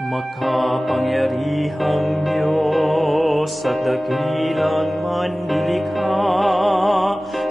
Makapangyarihang Diyos at dakilang manlilikha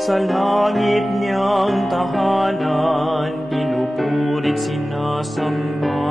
sa langit niyang tahanan, pinupurit sinasamba.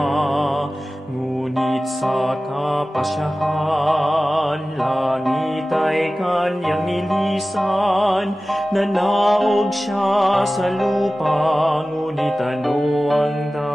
Sa kapasyahan, langit ay kanyang nilisan, nanaog siya sa lupa, ngunit ano ang dahilan?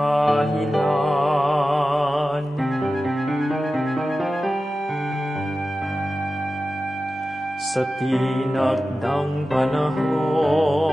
Sa tinagdang panahon,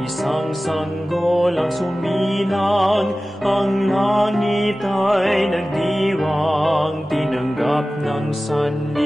isang sanggol ang suminang, ang langit ay nagdiwang, tinanggap ng sanlibutan.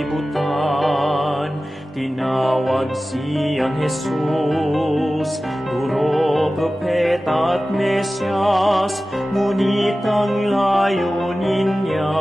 Tinawag siyang Jesus, Guro, Propeta at Mesyas, ngunit ang layunin niya,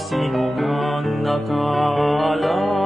sino ang nakaalam?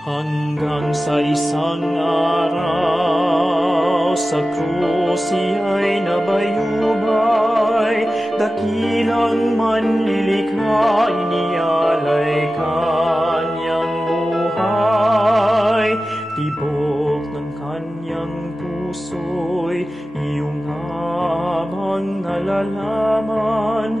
Hanggang sa isang araw, sa krus ay nabayubay, dakilang manlilikha, inialay kanyang buhay. Tibok ng kanyang puso'y iyong habang nalalaman,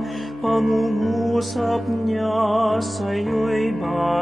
pangungusap niya sa'yo'y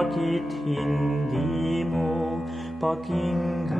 bakit hindi mo pakinggan?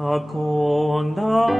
Ako ang daan,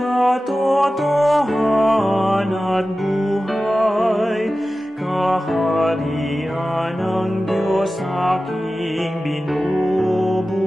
katotohanan at buhay, kaharian ng Diyos aking binubuksan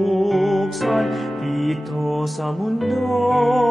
dito sa mundo'y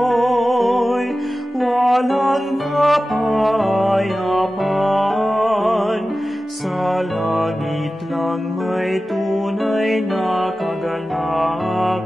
langit lang may tunay na kagalakan.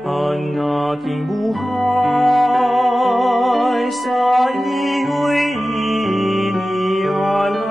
Ang aking buhay sa iyo'y inialay,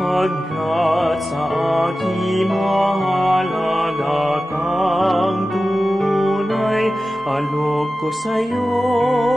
pagkat sa aking mahalaga kang tunay, alok ko sa'yo'y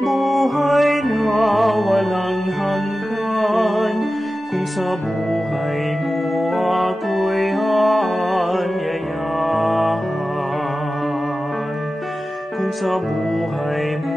buhay na walang sa buhay mo ako'y aanyayahan, kung sa buhay mo.